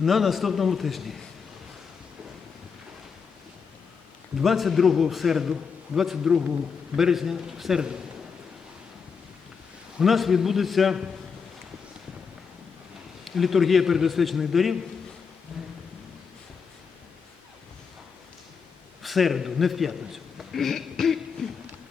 на наступному тижні. 22 в середу, 22 березня в середу. У нас відбудеться літургія передосвячених дарів в середу, не в п'ятницю.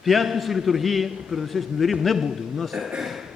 В п'ятницю літургії передосвячених дарів не буде. У нас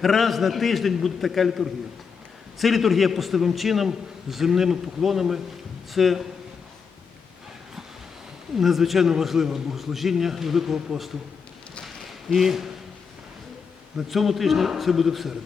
раз на тиждень буде така літургія. Це літургія постовим чином, з земними поклонами. Це надзвичайно важливе богослужіння Великого посту. І на цьому тижні це буде в середу.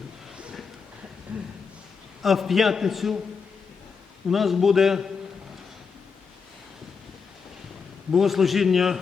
А в п'ятницю у нас буде богослужіння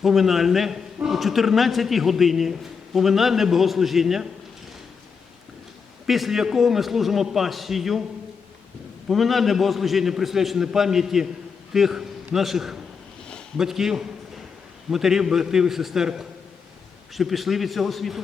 поминальне о 14 годині. Поминальне богослужіння, після якого ми служимо пасію. Поминальне богослужіння присвячене пам'яті тих наших батьків, матерів, братів і сестер, що пішли від цього світу.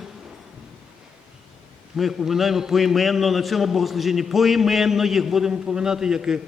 Ми їх поминаємо поіменно на цьому богослужінні. Поіменно їх будемо поминати, як і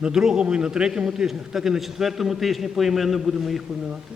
на другому і на третьому тижнях, так і на четвертому тижні поіменно будемо їх поминати.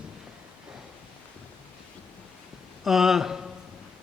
А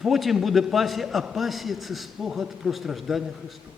потім буде пасія, а пасія це спогад про страждання Христові.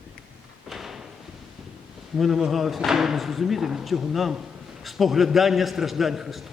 Ми намагалися сьогодні зрозуміти, від чого нам споглядання страждань Христових.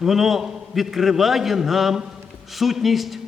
Воно відкриває нам сутність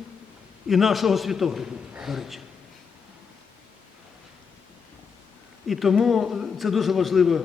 і нашого світогляду, до речі. І тому це дуже важливе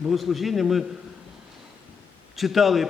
богослужіння. Ми читали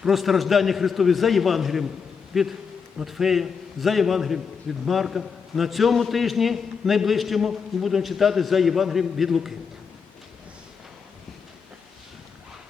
про страждання Христові за Євангелієм від Матфея, за Євангелієм від Марка. На цьому тижні, найближчому, ми будемо читати за Євангелієм від Луки.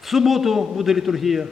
В суботу буде літургія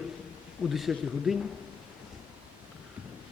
о 10 годині.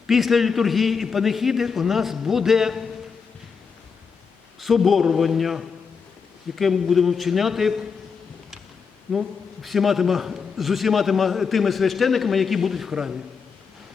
Після літургії і панихіди у нас буде соборування, яке ми будемо вчиняти ну, всіма тима, з усіма тима, тими священниками, які будуть в храмі.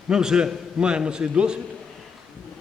Ми вже маємо цей досвід.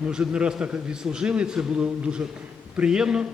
Ми вже не раз так відслужили, це було дуже приємно.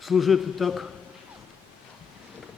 Служити так.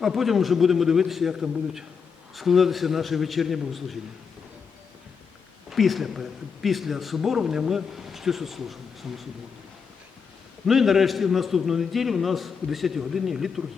А потім вже будемо дивитися, як там будуть складатися наші вечірні богослужіння. Після, після соборування ми щось відслужимо, само собою. Ну і нарешті в наступну неділю у нас о 10 годині літургія.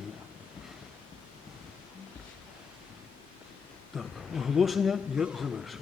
Так, оголошення я завершив.